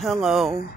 Hello.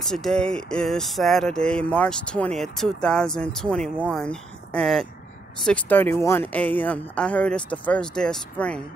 Today is Saturday, March 20th, 2021 at 6:31 a.m. I heard it's the first day of spring.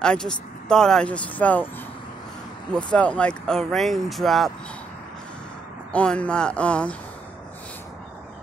I just thought I just felt what felt like a raindrop on my um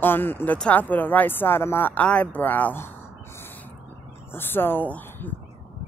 on the top of the right side of my eyebrow. So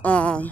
um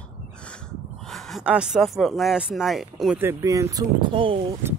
I suffered last night with it being too cold.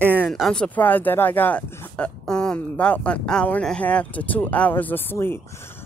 And I'm surprised that I got uh, um, about an hour and a half to two hours of sleep.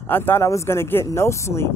I thought I was going to get no sleep.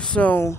So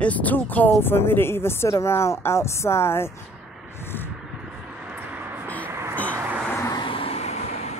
it's too cold for me to even sit around outside.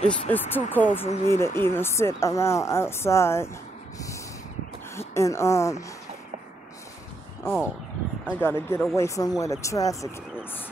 It's, it's too cold for me to even sit around outside. And, um, Oh, I gotta get away from where the traffic is.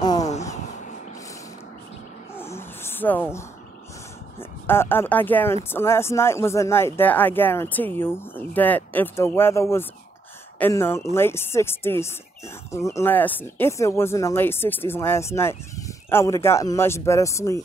Um, so I, I, I guarantee last night was a night that I guarantee you that if the weather was in the late 60s last if it was in the late 60s last night I would have gotten much better sleep.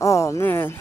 Oh man.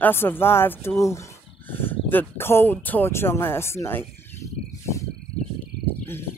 I survived through the cold torture last night.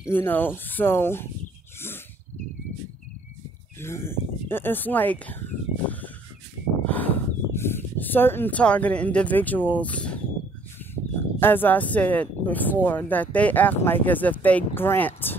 You know, so it's like certain targeted individuals, as I said before, that they act like as if they grant,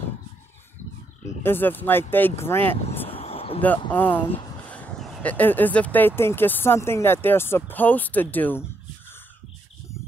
as if like they grant the um as if they think it's something that they're supposed to do.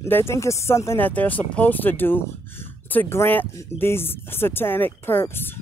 They think it's something that they're supposed to do to grant these satanic perps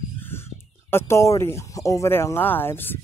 authority over their lives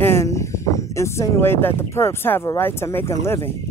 and insinuate that the perps have a right to make a living.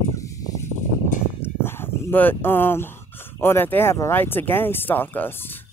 But, um, or that they have a right to gang stalk us.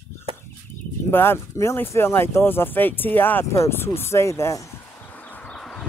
But I really feel like those are fake TI perps who say that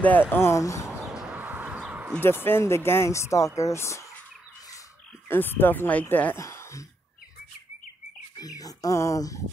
that um defend the gang stalkers and stuff like that. Um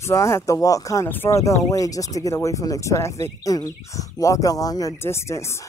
so I have to walk kind of further away just to get away from the traffic and walk a longer distance.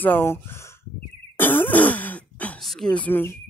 So excuse me.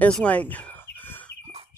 It's like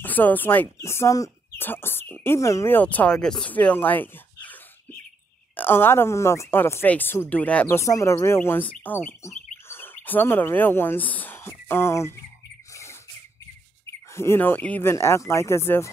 so it's like some, even real targets feel like a lot of them are, are, the fakes who do that, but some of the real ones, oh, some of the real ones, um, you know, even act like as if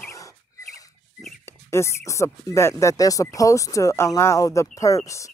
it's that that they're supposed to allow the perps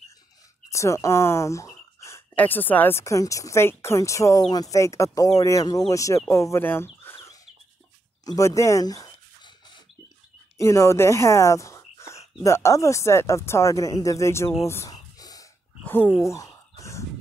to um exercise con- fake control and fake authority and rulership over them but then, you know, they have the other set of targeted individuals who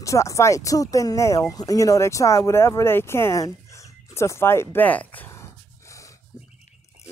try fight tooth and nail. You know, they try whatever they can to fight back.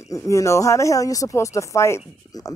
You know, how the hell are you supposed to fight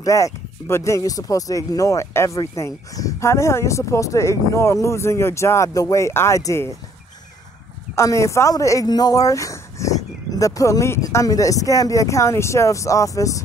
back, but then you're supposed to ignore everything? How the hell are you supposed to ignore losing your job the way I did? I mean, if I would have ignored the police, I mean, the Escambia County Sheriff's Office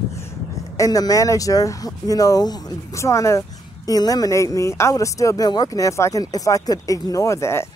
and the manager, you know, trying to eliminate me, I would have still been working there if I can, if I could ignore that.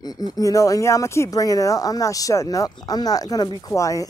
You know, and yeah, I'm gonna keep bringing it up. I'm not shutting up. I'm not gonna be quiet.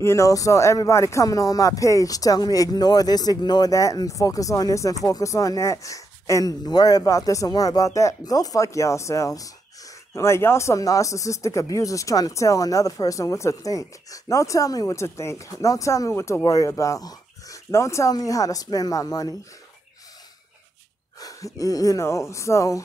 You know, so everybody coming on my page telling me ignore this, ignore that, and focus on this and focus on that, and worry about this and worry about that. Go fuck yourselves. Like y'all some narcissistic abusers trying to tell another person what to think. Don't tell me what to think. Don't tell me what to worry about. Don't tell me how to spend my money. You know, so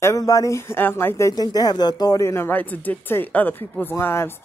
everybody act like they think they have the authority and the right to dictate other people's lives.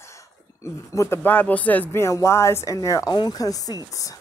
What the Bible says being wise in their own conceits.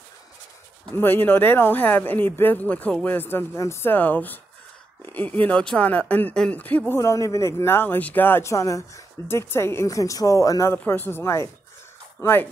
But you know, they don't have any biblical wisdom themselves you know, trying to, and, and people who don't even acknowledge God trying to dictate and control another person's life. like,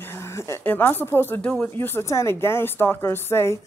if I'm supposed to do what you satanic gang stalkers say,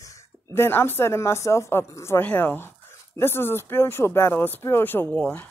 then I'm setting myself up for hell. This is a spiritual battle, a spiritual war.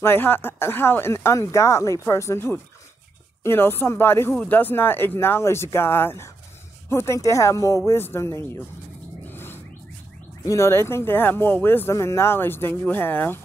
Like how how an ungodly person who, you know, somebody who does not acknowledge God, who think they have more wisdom than you. You know, they think they have more wisdom and knowledge than you have.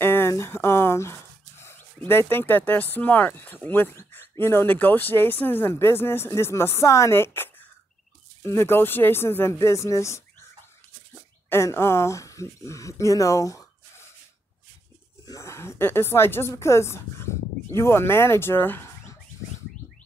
And um, they think that they're smart with, you know, negotiations and business, this Masonic negotiations and business. And, uh, you know, it's like just because you're a manager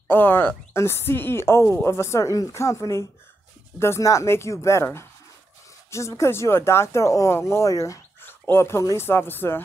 or a CEO of a certain company does not make you better. Just because you're a doctor or a lawyer or a police officer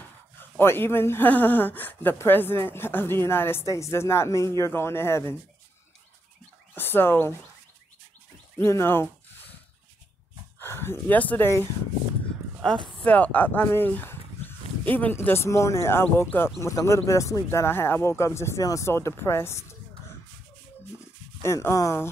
or even the president of the United States does not mean you're going to heaven. So, you know, yesterday I felt, I, I mean, even this morning I woke up with a little bit of sleep that I had. I woke up just feeling so depressed and uh,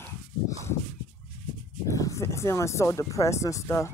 feeling so depressed and stuff.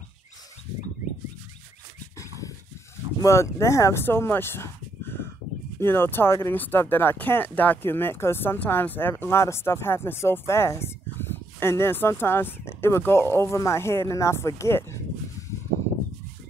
But they have so much, you know, targeting stuff that I can't document because sometimes a lot of stuff happens so fast. And then sometimes it would go over my head and I forget.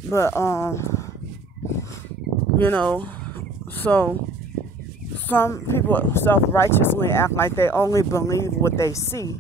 But, um, you know, so some people self righteously act like they only believe what they see.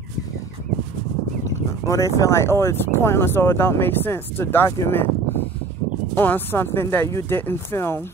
Or they feel like, oh, it's pointless or it don't make sense to document on something that you didn't film.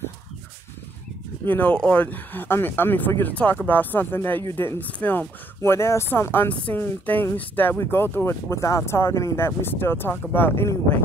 You know, or I mean I mean for you to talk about something that you didn't film. Well there are some unseen things that we go through with, with our targeting that we still talk about anyway.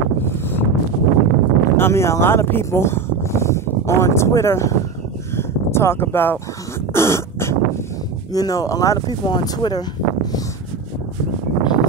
I mean a lot of people on Twitter talk about, you know, a lot of people on Twitter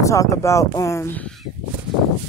talk about, um,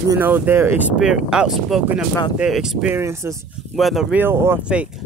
you know, their experience, outspoken about their experiences, whether real or fake.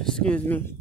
Excuse me.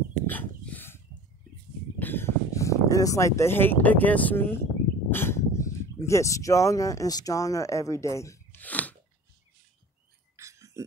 And it's like the hate against me gets stronger and stronger every day.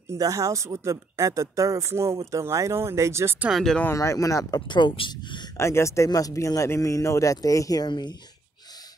The house with the at the third floor with the light on, they just turned it on right when I approached. I guess they must be letting me know that they hear me.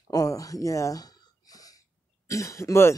Or yeah. but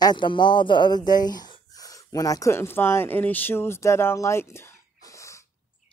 at the mall the other day when I couldn't find any shoes that I liked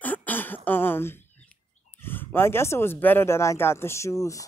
um well I guess it was better that I got the shoes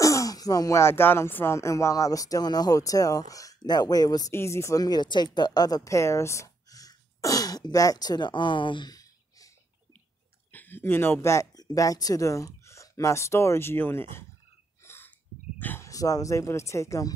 from where I got them from and while I was still in a hotel. That way it was easy for me to take the other pairs back to the um you know back back to the my storage unit. So I was able to take them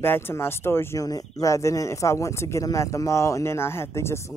back to my storage unit rather than if I went to get them at the mall and then I had to just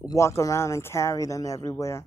walk around and carry them everywhere.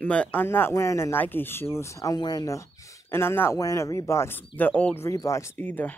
But I'm not wearing the Nike shoes. I'm wearing the and I'm not wearing a Reeboks, the old Reeboks either.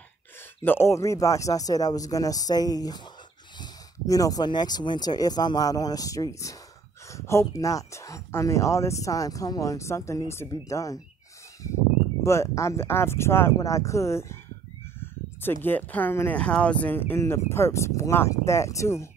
The old Reeboks I said I was going to save, you know, for next winter if I'm out on the streets. Hope not. I mean, all this time, come on, something needs to be done. But I've, I've tried what I could to get permanent housing, and the perps blocked that too.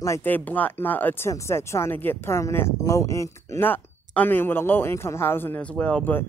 Like they blocked my attempts at trying to get permanent low income, not, I mean, with a low income housing as well, but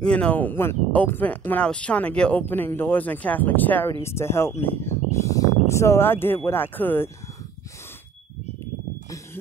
you know, when open when I was trying to get opening doors and Catholic charities to help me. So I did what I could.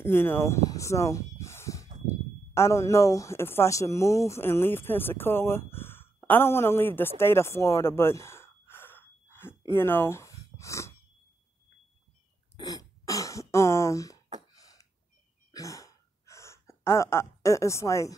You know, so I don't know if I should move and leave Pensacola. I don't want to leave the state of Florida, but you know, um, I, I it's like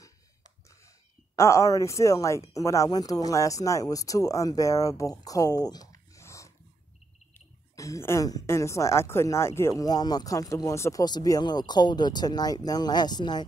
I already feel like what I went through last night was too unbearable cold. And and it's like I could not get warm or comfortable. It's supposed to be a little colder tonight than last night.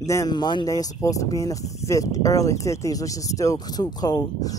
Then Monday is supposed to be in the fifth, early 50s, which is still too cold.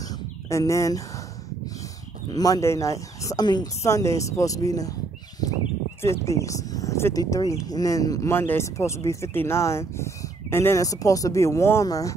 And then Monday night, I mean Sunday is supposed to be in the 50s, 53, and then Monday is supposed to be 59, and then it's supposed to be warmer.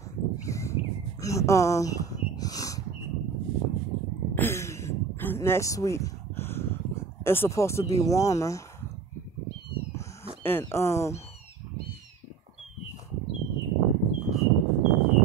Um, next week it's supposed to be warmer, and um,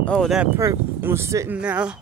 oh, that perp was sitting now,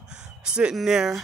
sitting there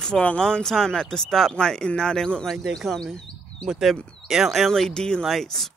for a long time at the stoplight, and now they look like they're coming with their LED lights.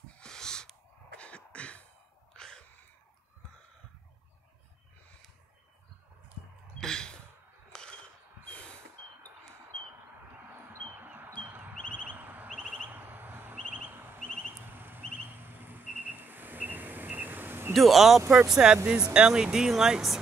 Do all perps have these LED lights,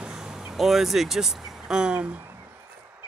or is it just um,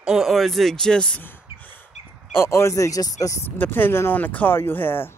or or is it just or, or is it just uh, depending on the car you have?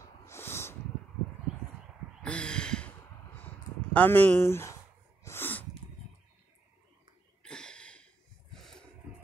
I mean,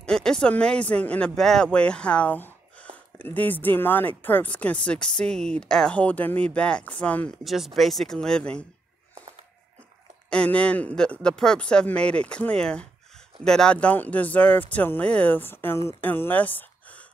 it's amazing in a bad way how these demonic perps can succeed at holding me back from just basic living. And then the, the perps have made it clear that I don't deserve to live unless,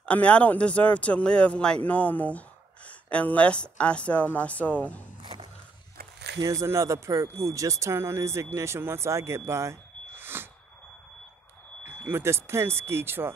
I mean, I don't deserve to live like normal unless I sell my soul. Here's another perp who just turned on his ignition once I get by with this Penske truck.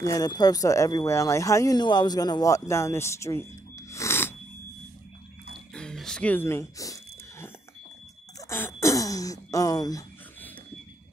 Yeah, the perps are everywhere. I'm like, how you knew I was gonna walk down this street? Excuse me. um,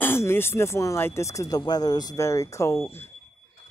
me sniffling like this because the weather is very cold.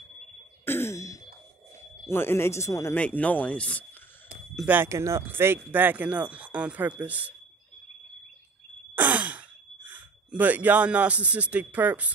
and they just want to make noise. Backing up, fake backing up on purpose. but y'all narcissistic perps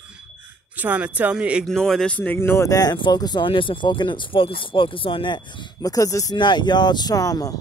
trying to tell me ignore this and ignore that and focus on this and focus focus focus on that because it's not y'all trauma.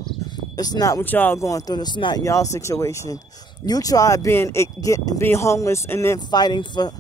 It's not what y'all going through. It's not y'all situation. You try being get being homeless and then fighting for.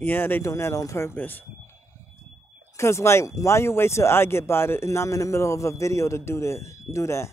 Yeah, they doing that on purpose. Cause like, why you wait till I get by it and I'm in the middle of a video to do that? Do that.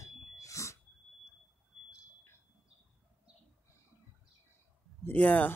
Yeah.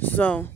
So,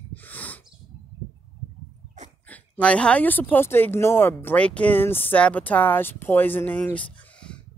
like, how you supposed to ignore break-ins, sabotage, poisonings,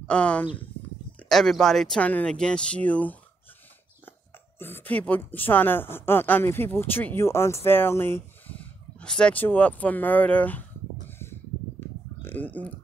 um, everybody turning against you, people trying to, uh, I mean, people treat you unfairly, set you up for murder.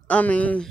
I mean,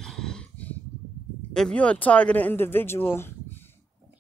if you're a targeted individual,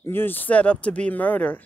you're set up to be murdered.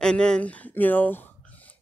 And then, you know,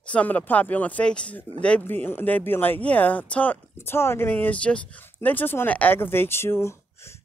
some of the popular fakes, they be they be like, yeah, tar- targeting is just they just want to aggravate you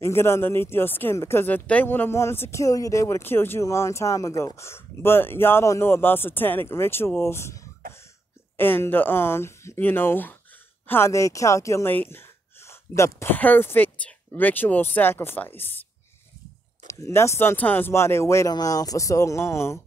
and get underneath your skin because if they would have wanted to kill you, they would have killed you a long time ago. But y'all don't know about satanic rituals and um, you know, how they calculate the perfect ritual sacrifice. That's sometimes why they wait around for so long.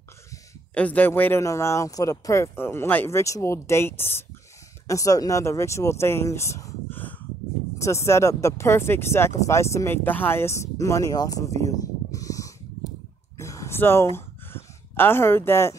Is they're waiting around for the per like ritual dates and certain other ritual things to set up the perfect sacrifice to make the highest money off of you. So I heard that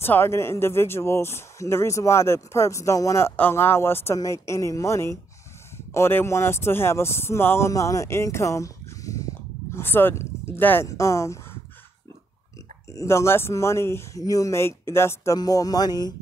targeted individuals, the reason why the perps don't want to allow us to make any money or they want us to have a small amount of income so that um the less money you make that's the more money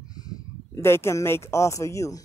they can make off of you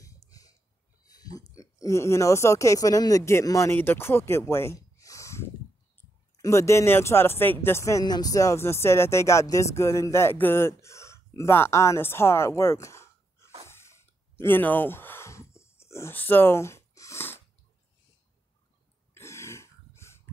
you know, it's okay for them to get money the crooked way. But then they'll try to fake defend themselves and say that they got this good and that good by honest hard work. You know, so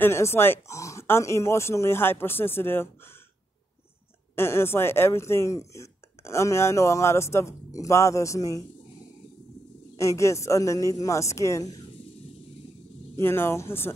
and it's like I'm emotionally hypersensitive, and it's like everything. I mean, I know a lot of stuff bothers me, and gets underneath my skin. You know, it's a,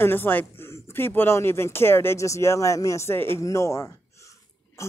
and it's like people don't even care. They just yell at me and say ignore.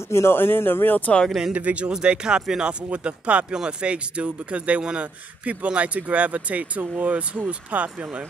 you know, and then the real targeted individuals, they copying off of what the popular fakes do because they want to, people like to gravitate towards who's popular.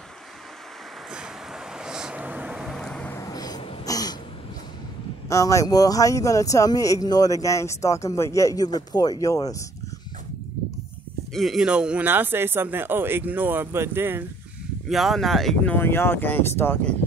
I'm like, well, how you gonna tell me ignore the gang stalking, but yet you report yours? You, you know, when I say something, oh, ignore, but then y'all not ignoring y'all gang stalking.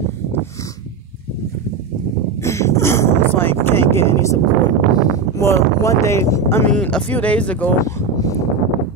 it's like can't get any support. Well, one day, I mean, a few days ago,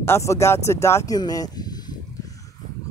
I forgot to document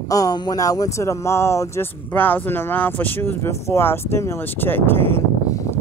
um, when I went to the mall just browsing around for shoes before our stimulus check came.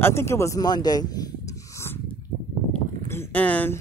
I think it was Monday. And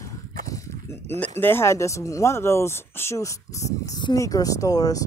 they had this one of those shoe sneaker stores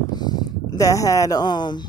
that had um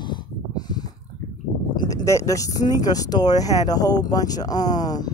that the sneaker store had a whole bunch of um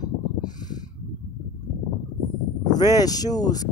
red shoes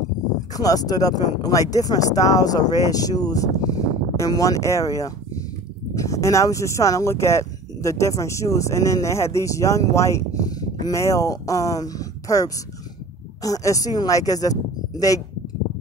clustered up in like different styles of red shoes in one area. And I was just trying to look at the different shoes, and then they had these young white male um, perps. It seemed like as if they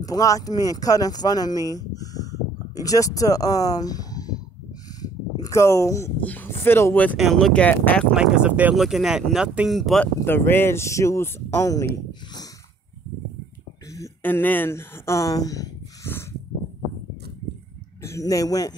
blocked me and cut in front of me just to um, go fiddle with and look at, act like as if they're looking at nothing but the red shoes only. And then um, they went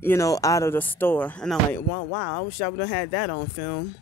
you know, out of the store. And I'm like, wow, wow, I wish I would have had that on film.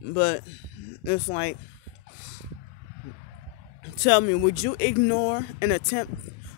But it's like, tell me, would you ignore an attempt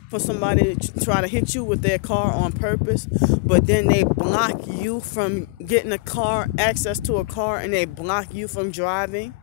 for somebody to try to hit you with their car on purpose, but then they block you from getting a car, access to a car, and they block you from driving?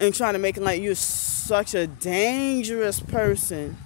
And trying to make it like you're such a dangerous person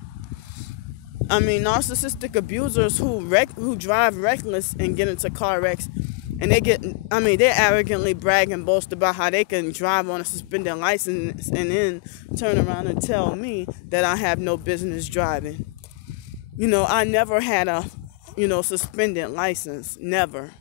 I mean, narcissistic abusers who who drive reckless and get into car wrecks, and they get, I mean, they arrogantly brag and boast about how they can drive on a suspended license and then turn around and tell me that I have no business driving. You know, I never had a, you know, suspended license, never.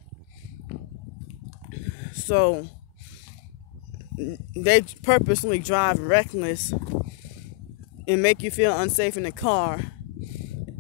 So they purposely drive reckless and make you feel unsafe in the car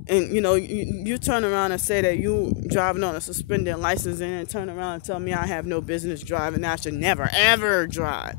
and you know you, you turn around and say that you driving on a suspended license and then turn around and tell me I have no business driving I should never ever drive.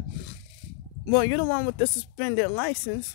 Well you're the one with the suspended license.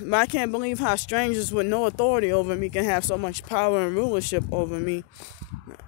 But I can't believe how strangers with no authority over me can have so much power and rulership over me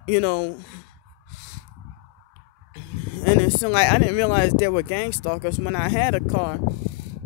you know. And it's like I didn't realize there were gang stalkers when I had a car.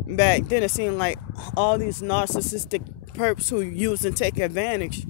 Back then it seemed like all these narcissistic perps who use and take advantage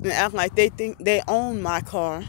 and act like they think they own my car.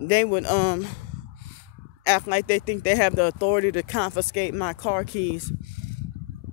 They would um act like they think they have the authority to confiscate my car keys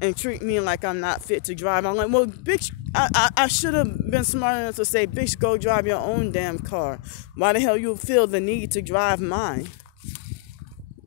and treat me like I'm not fit to drive. I'm like, well, bitch, I, I, I should have been smart enough to say, bitch, go drive your own damn car. Why the hell you feel the need to drive mine?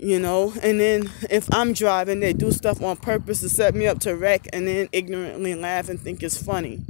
You know? And then if i'm driving they do stuff on purpose to set me up to wreck and then ignorantly laugh and think it's funny.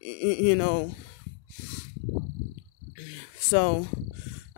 You know? So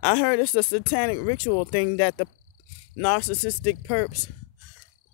i heard it's a satanic ritual thing that the narcissistic perps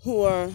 who are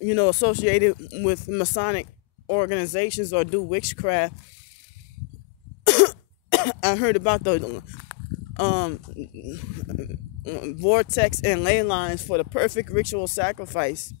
you know associated with masonic organizations or do witchcraft. I heard about the um Mm, vortex and ley lines for the perfect ritual sacrifice.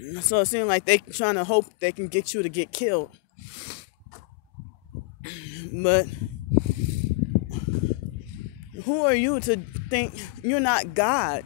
Mm, so it seems like they trying to hope they can get you to get killed. But who are you to think you're not God?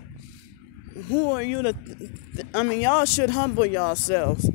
Who are you to th- I mean y'all should humble yourselves.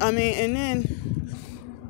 I mean and then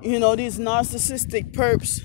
you know these narcissistic perps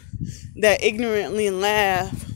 that ignorantly laugh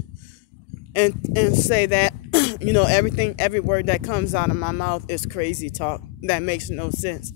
and and say that you know everything every word that comes out of my mouth is crazy talk. That makes no sense.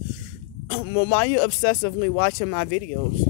Well why are you obsessively watching my videos?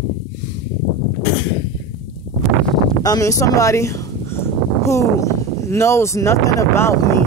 I mean somebody who knows nothing about me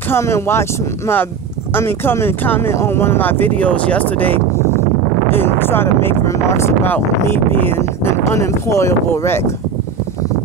come and watch my i mean come and comment on one of my videos yesterday and try to make remarks about me being an unemployable wreck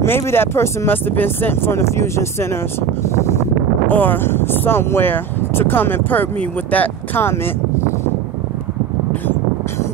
maybe that person must have been sent from the fusion centers or somewhere to come and perp me with that comment.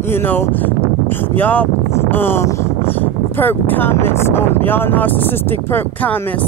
You know, y'all um, perp comments on y'all narcissistic perp comments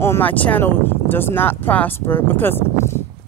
on my channel does not prosper because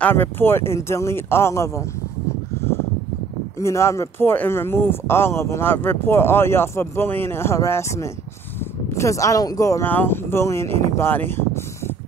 I report and delete all of them. You know, I report and remove all of them. I report all y'all for bullying and harassment because I don't go around bullying anybody.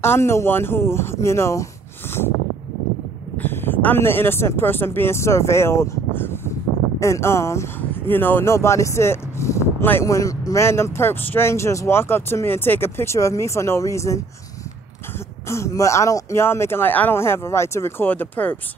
I'm the one who, you know, I'm the innocent person being surveilled. And, um, you know, nobody said, like when random perp strangers walk up to me and take a picture of me for no reason. but I don't, y'all making like I don't have a right to record the perps.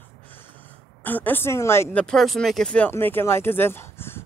It seems like the perps make it feel, make it like as if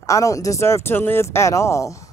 I don't deserve to live at all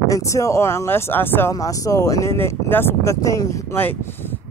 until or unless I sell my soul. And then that's the thing, like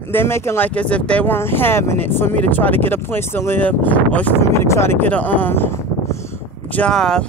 they're making like as if they weren't having it for me to try to get a place to live or for me to try to get a um job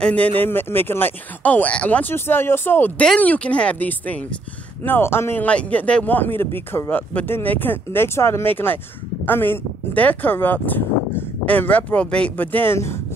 and then they making like, oh, once you sell your soul, then you can have these things. No, I mean like they want me to be corrupt, but then they can they try to make it like, I mean they're corrupt and reprobate, but then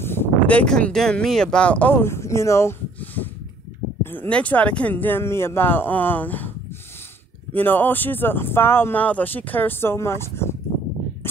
they condemn me about oh you know they try to condemn me about um you know oh she's a foul mouth or she cursed so much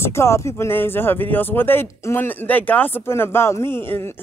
she called people names in her videos when they when they gossiping about me and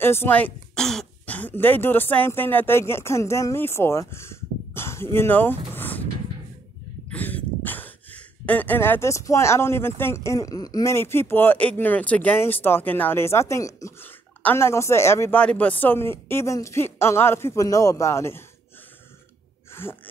it's like they do the same thing that they get condemn me for, you know. And, and at this point, I don't even think any, many people are ignorant to gang stalking nowadays. I think I'm not gonna say everybody, but so many, even pe- a lot of people know about it.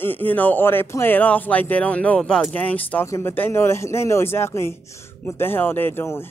You know, or they play it off like they don't know about gang stalking, but they know that they know exactly what the hell they're doing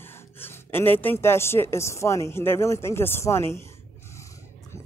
and they think that shit is funny. They really think it's funny.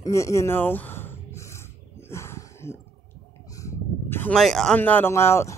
You, you know, like I'm not allowed.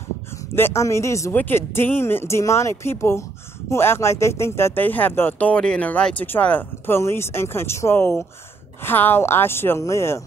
They, I mean, these wicked demon, demonic people who act like they think that they have the authority and the right to try to police and control how I should live.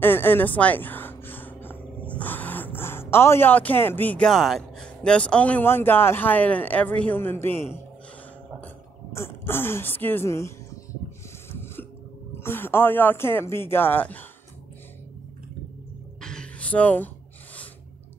And and it's like all y'all can't be God. There's only one God higher than every human being. excuse me. All y'all can't be God. So,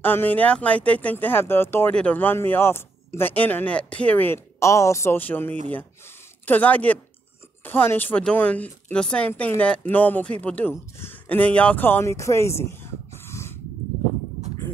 I mean, they act like they think they have the authority to run me off the internet, period, all social media. Because I get punished for doing the same thing that normal people do. And then y'all call me crazy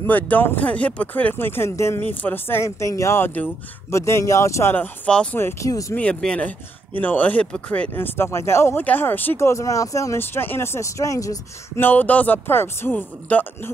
but don't con- hypocritically condemn me for the same thing y'all do. But then y'all try to falsely accuse me of being a, you know, a hypocrite and stuff like that. Oh, look at her. She goes around filming stra- innocent strangers. No, those are perps who,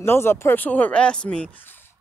those are perps who harass me.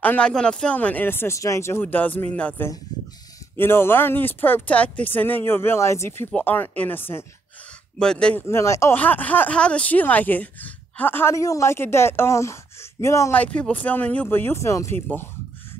I'm not gonna film an innocent stranger who does me nothing. You know, learn these perp tactics and then you'll realize these people aren't innocent. But they, they're like, oh, how, how, how does she like it? How, how do you like it that um you don't like people filming you, but you film people?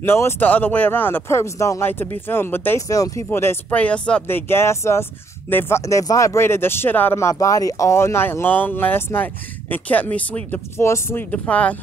No, it's the other way around. The perps don't like to be filmed, but they film people. They spray us up. They gas us. They they vibrated the shit out of my body all night long last night and kept me sleep forced sleep deprived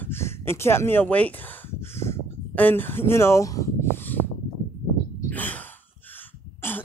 and kept me awake. And you know,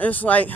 it's like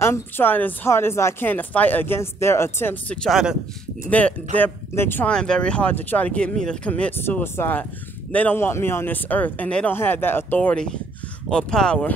I'm trying as hard as I can to fight against their attempts to try to they're they're they're trying very hard to try to get me to commit suicide. They don't want me on this earth and they don't have that authority or power.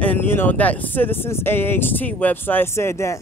And you know that Citizens AHT website said that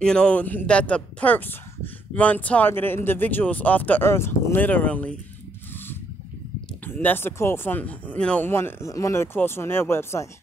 you know that the perps run targeted individuals off the earth literally. That's the quote from you know one one of the quotes from their website.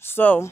So,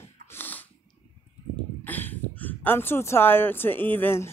I'm too tired to even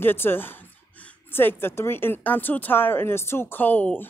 get to take the three, and I'm too tired and it's too cold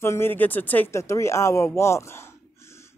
for me to get to take the three hour walk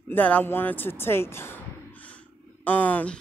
that I wanted to take. Um,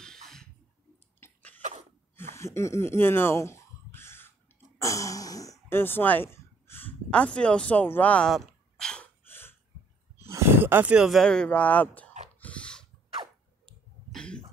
you know, it's like I feel so robbed. I feel very robbed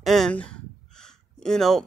and, you know,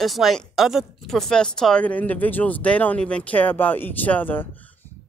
it's like other professed targeted individuals, they don't even care about each other.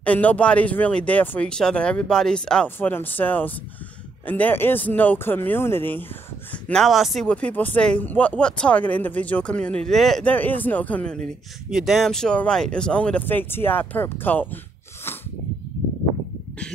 And nobody's really there for each other. Everybody's out for themselves. And there is no community. Now I see what people say, what what target individual community? There there is no community. You're damn sure right. It's only the fake TI perp cult.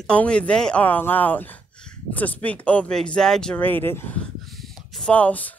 Only they are allowed to speak over exaggerated, false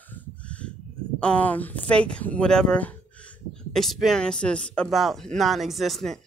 um, fake whatever experiences about non-existent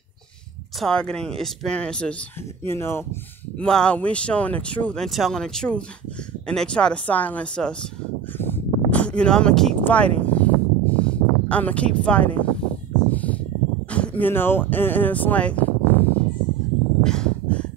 targeting experiences, you know, while we're showing the truth and telling the truth, and they try to silence us. You know, I'm gonna keep fighting. I'm gonna keep fighting. You know, and, and it's like,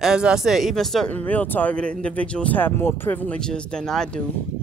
as I said, even certain real targeted individuals have more privileges than I do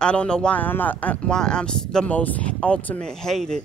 I don't know why I'm why I'm the most ultimate hated.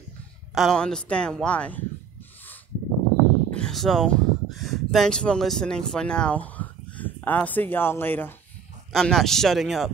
I don't understand why. So, thanks for listening for now. I'll see y'all later. I'm not shutting up.